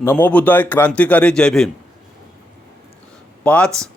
नमोबुद्धाय क्रांतिकारी जय भीम. पाच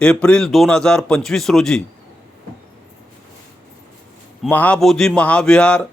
एप्रिल दोन हजार पंचवीस रोजी महाबोधी महाविहार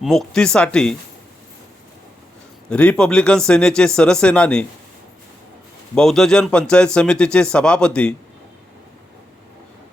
मुक्तीसाठी रिपब्लिकन सेनेचे सरसेनानी बौद्धजन पंचायत समितीचे सभापती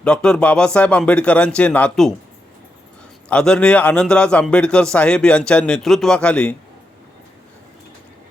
डॉक्टर बाबासाहेब आंबेडकरांचे नातू आदरणीय आनंदराज आंबेडकर साहेब यांच्या नेतृत्वाखाली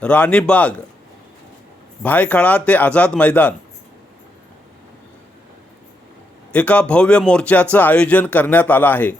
राणीबाग भायखळा ते आझाद मैदान. एका भव्य मोर्चाचं आयोजन करण्यात आलं आहे.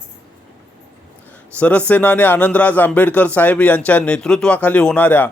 सरसेनाने आनंदराज आंबेडकर साहेब यांच्या नेतृत्वाखाली होणाऱ्या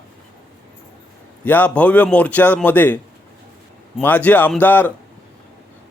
या भव्य मोर्चामध्ये माजी आमदार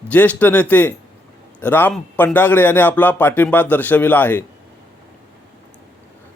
ज्येष्ठ नेते राम पंडागडे यांनी आपला पाठिंबा दर्शविला आहे.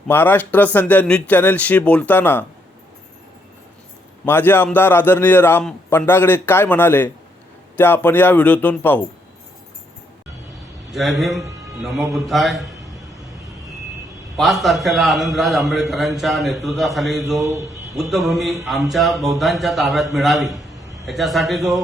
महाराष्ट्र संध्या न्यूज चॅनेलशी बोलताना माझे आमदार आदरणीय राम पंडागडे काय म्हणाले ते आपण या व्हिडिओतून पाहू. जय भीम नमो बुद्धाय. पाच तारखेला आनंदराज आंबेडकरांच्या नेतृत्वाखाली जो बुद्धभूमी आमच्या बौद्धांच्या ताब्यात मिळावी याच्यासाठी जो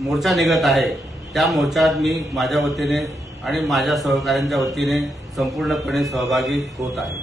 मोर्चा निघत आहे त्या मोर्चात मी माझ्या वतीने आणि माझ्या सहकाऱ्यांच्या वतीने संपूर्णपणे सहभागी होत आहे.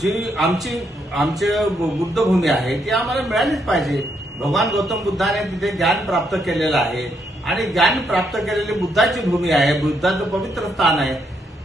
जी आमची आमची बुद्धभूमी आहे ती आम्हाला मिळालीच पाहिजे. भगवान गौतम बुद्धाने तिथे ज्ञान प्राप्त केलेलं आहे. आणि ज्ञान प्राप्त केलेली बुद्धाची भूमी आहे बुद्धाचं पवित्र स्थान आहे.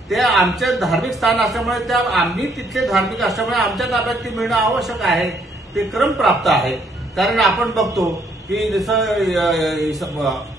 ते आमचे धार्मिक स्थान असल्यामुळे त्या आम्ही तिथले धार्मिक असल्यामुळे आमच्या ताब्यात ती मिळणं आवश्यक आहे. ते क्रम प्राप्त आहे. कारण आपण बघतो की जसं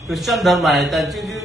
ख्रिश्चन धर्म आहे त्यांची जी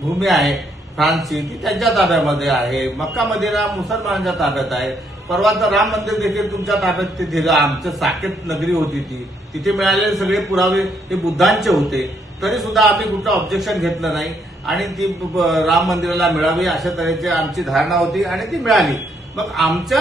भूमी आहे फ्रान्सची ती त्यांच्या ताब्यामध्ये आहे. मक्का मदिना मुसलमानांच्या ताब्यात आहे. परवा तर राम मंदिर देखील तुमच्या ताब्यात ते दिलं. आमचं साकेत नगरी होती ती. तिथे मिळालेले सगळे पुरावे हे बुद्धांचे होते. तरी सुद्धा आम्ही कुठलं ऑब्जेक्शन घेतलं नाही. आणि ती राम मंदिराला मिळावी अशा तऱ्हेची आमची धारणा होती आणि ती मिळाली. मग आमच्या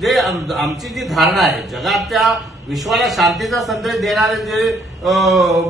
जे आमची जी धारणा आहे जगातल्या विश्वाला शांतीचा संदेश देणारे जे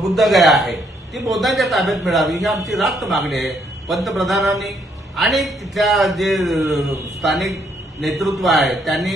बुद्धगया आहे ती बौद्धांच्या ताब्यात मिळावी ही आमची रास्त मागणी आहे पंतप्रधानांनी. आणि तिथल्या जे स्थानिक नेतृत्व आहे त्यांनी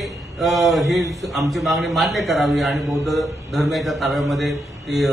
ही आमची मागणी मान्य करावी आणि बौद्ध धर्माच्या ताब्यामध्ये ती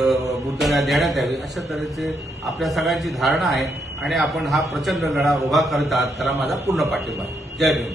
बुद्धाला देण्यात यावी अशा तऱ्हेचे आपल्या सगळ्यांची धारणा आहे आणि आपण हा प्रचंड लढा उभा करतात त्याला माझा पूर्ण पाठिंबा आहे. जय भीम